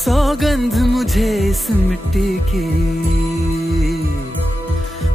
सौगंध मुझे इस मिट्टी की।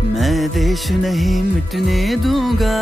मैं देश नहीं मिटने दूँगा।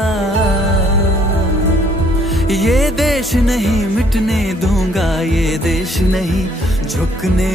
ये देश नहीं मिटने दूँगा, ये देश नहीं झुकने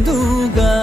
दूँगा।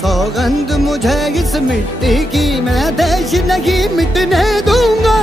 सौगंध मुझे इस मिट्टी की, मैं देश नहीं मिटने दूँगा।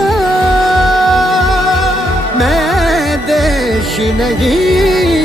मैं देश नहीं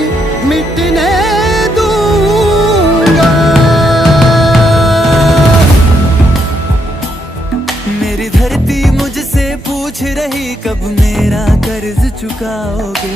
मेरी धरती मुझसे पूछ रही कब मेरा कर्ज चुकाओगे?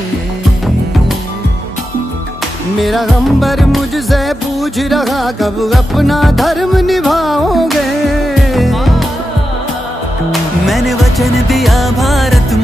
मेरा गंबर मुझसे पूछ रहा कब अपना धर्म निभाओगे? मैंने वचन दिया भारत